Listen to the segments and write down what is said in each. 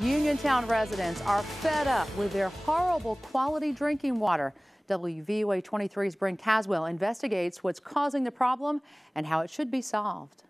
Uniontown residents are fed up with their horrible quality drinking water. WVUA 23's Bryn Caswell investigates what's causing the problem and how it should be solved.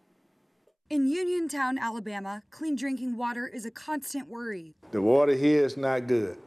In Uniontown, Alabama, clean drinking water is a constant worry. The water here is not good.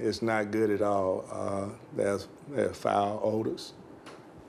It's not good at all. Uh, there's, there's foul odors.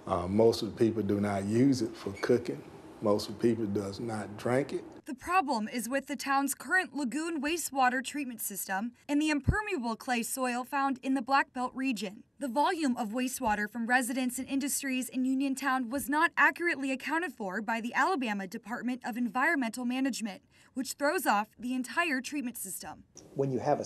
Uh, most of the people do not use it for cooking. Most of the people does not drink it. The problem is with the town's current lagoon wastewater treatment system and the impermeable clay soil found in the Black Belt region. The volume of wastewater from residents and industries in Uniontown was not accurately accounted for by the Alabama Department of Environmental Management, which throws off the entire treatment system. When you have a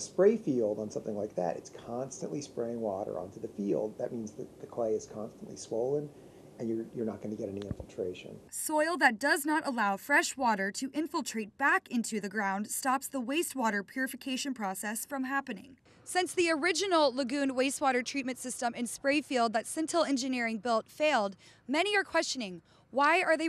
spray field on something like that, it's constantly spraying water onto the field. That means that the clay is constantly swollen and you're, you're not going to get any infiltration. Soil that does not allow fresh water to infiltrate back into the ground stops the wastewater purification process from happening. Since the original lagoon wastewater treatment system in Sprayfield that Sentell Engineering built failed, many are questioning why are they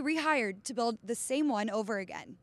rehired to build the same one over again?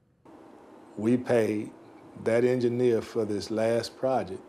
We paid that engineer for this last project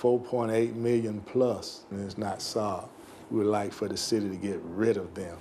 4.8 million plus and it's not solved we would like for the city to get rid of them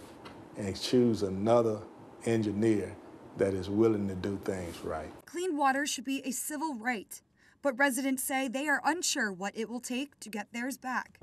and choose another engineer that is willing to do things right. Clean water should be a civil right, but residents say they are unsure what it will take to get theirs back.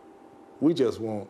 We just want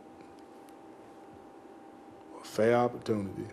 a fair opportunity,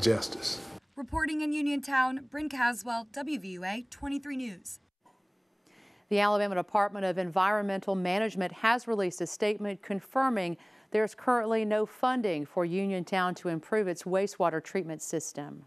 justice. Reporting in Uniontown, Bryn Caswell, WVUA 23 News. The Alabama Department of Environmental Management has released a statement confirming there's currently no funding for Uniontown to improve its wastewater treatment system.